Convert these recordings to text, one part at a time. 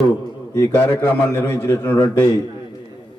ఈ కార్యక్రమాన్ని నిర్వహించినటువంటి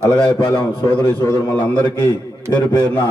అలగాయపాలెం సోదరి సోదరు అందరికీ పేరు పేరున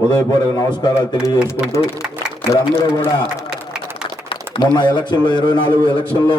ఉదయపూర్వక నమస్కారాలు తెలియజేసుకుంటూ మీరందరూ కూడా మొన్న ఎలక్షన్లో ఇరవై నాలుగు ఎలక్షన్లో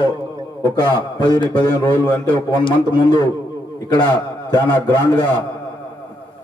ఒక పది పదిహేను రోజులు అంటే ఒక వన్ మంత్ ముందు ఇక్కడ చాలా గ్రాండ్గా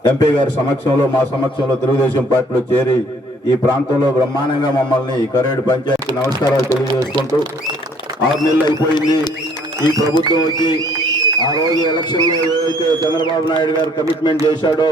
ఎంపీ గారి సమక్షంలో మా సమక్షంలో తెలుగుదేశం పార్టీలో చేరి ఈ ప్రాంతంలో బ్రహ్మాండంగా మమ్మల్ని కరేడు పంచాయతీ నమస్కారాలు తెలియజేసుకుంటూ ఆరు నెలలు అయిపోయింది. ఈ ప్రభుత్వం వచ్చి ఆ రోజు ఎలక్షన్లో ఏదైతే చంద్రబాబు నాయుడు గారు కమిట్మెంట్ చేశాడో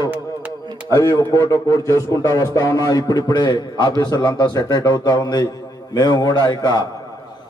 అవి ఒక్కోటి ఒక్కోటి చేసుకుంటా వస్తా ఉన్నా. ఇప్పుడిప్పుడే ఆఫీసర్లు అంతా సెటిల్ అవుతా ఉంది. మేము కూడా ఇక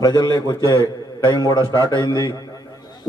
ప్రజల్లోకి వచ్చే టైం కూడా స్టార్ట్ అయింది.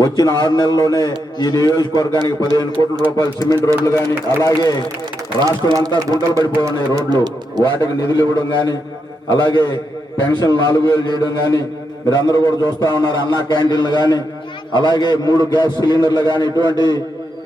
వచ్చిన ఆరు నెలల్లోనే ఈ నియోజకవర్గానికి పదిహేను కోట్ల రూపాయలు సిమెంట్ రోడ్లు కానీ అలాగే రాష్ట్రం అంతా గుంటలు పడిపోయి ఉన్నాయి రోడ్లు. వాటికి నిధులు ఇవ్వడం కానీ అలాగే పెన్షన్ నాలుగు వేలు చేయడం కానీ మీరు అందరూ కూడా చూస్తా ఉన్నారు అన్నా క్యాంటీన్లు కానీ అలాగే మూడు గ్యాస్ సిలిండర్లు కానీ ఇటువంటి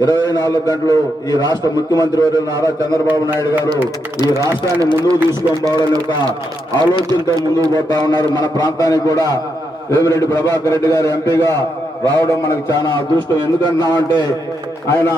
ఇరవై నాలుగు గంటలు ఈ రాష్ట్ర ముఖ్యమంత్రి వర్యులు నారా చంద్రబాబు నాయుడు గారు ఈ రాష్ట్రాన్ని ముందుకు తీసుకొని పోవాలని ఒక ఆలోచనతో ముందుకు పోతా ఉన్నారు. మన ప్రాంతానికి కూడా వేమిరెడ్డి ప్రభాకర్ రెడ్డి గారు ఎంపీగా రావడం మనకు చాలా అదృష్టం. ఎందుకంటున్నామంటే ఆయన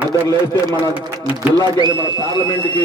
నిద్ర లేస్తే మన జిల్లాకి వెళ్ళి మన పార్లమెంట్కి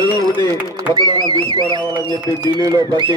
ఏదో ఒకటి కొత్తదనం తీసుకురావాలని చెప్పి ఢిల్లీలో ప్రతి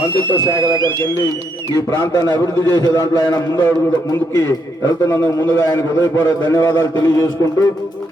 మంత్రిత్వ శాఖ దగ్గరికి వెళ్ళి ఈ ప్రాంతాన్ని అభివృద్ధి చేసే దాంట్లో ఆయన ముందు అడుగు ముందుకి వెళ్తున్నందుకు ముందుగా ఆయనకు హృదయపూర్వక ధన్యవాదాలు తెలియజేసుకుంటూ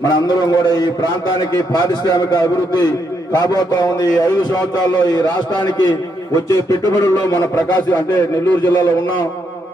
మన అందరం కూడా ఈ ప్రాంతానికి పారిశ్రామిక అభివృద్ధి కాబోతా ఉంది. ఈ ఐదు సంవత్సరాల్లో ఈ రాష్ట్రానికి వచ్చే పెట్టుబడుల్లో మన ప్రకాశం అంటే నెల్లూరు జిల్లాలో ఉన్నాం.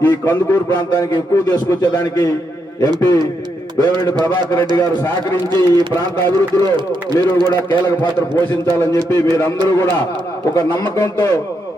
ఈ కందుకూరు ప్రాంతానికి ఎక్కువ తీసుకొచ్చేదానికి ఎంపీ వేమిరెడ్డి ప్రభాకర్ రెడ్డి గారు సహకరించి ఈ ప్రాంత అభివృద్ధిలో మీరు కూడా కీలక పాత్ర పోషించాలని చెప్పి మీరందరూ కూడా ఒక నమ్మకంతో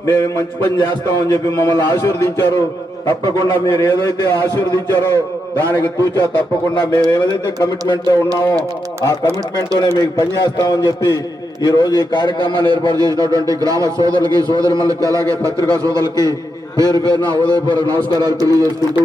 మేము మంచి పని చేస్తామని చెప్పి మమ్మల్ని ఆశీర్వదించారు. తప్పకుండా మీరు ఏదైతే ఆశీర్వదించారో దానికి తూచా తప్పకుండా మేము ఏదైతే కమిట్మెంట్తో ఉన్నామో ఆ కమిట్మెంట్ తోనే మీకు పనిచేస్తామని చెప్పి ఈ రోజు ఈ కార్యక్రమాన్ని ఏర్పాటు చేసినటువంటి గ్రామ సోదరులకి సోదరిమణులకి అలాగే పత్రికా సోదరులకి పేరు పేరున ఉదయపూర్వక నమస్కారాలు తెలియజేసుకుంటూ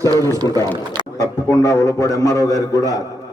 సెలవు తీసుకుంటాము తప్పకుండా ఉలపాడు ఎంఆర్ఓ గారికి కూడా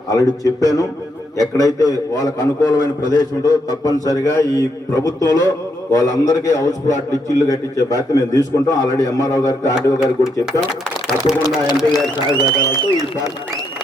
ఆల్రెడీ చెప్పాను. ఎక్కడైతే వాళ్ళకు అనుకూలమైన ప్రదేశం ఉందో తప్పనిసరిగా ఈ ప్రభుత్వంలో వాళ్ళందరికీ హౌస్ ప్లాట్లు ఇచ్చిల్లు కట్టించే బాధ్యత మేము తీసుకుంటాం. ఆల్రెడీ ఎంఆర్ఓ గారికి ఆర్డీఓ గారికి కూడా చెప్పాం. తప్పకుండా ఎంపీ గారి సహాయ సహకారాలతో ఈ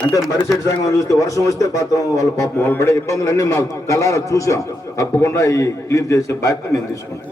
అంటే మరిసెట్ సంఘం చూస్తే వర్షం వస్తే పాత్రం వాళ్ళ పాపం వాళ్ళు పడే ఇబ్బందులన్నీ మాకు కళ్ళారా చూసాం. తప్పకుండా ఈ క్లియర్ చేసే బాధ్యత మేము తీసుకుంటాం.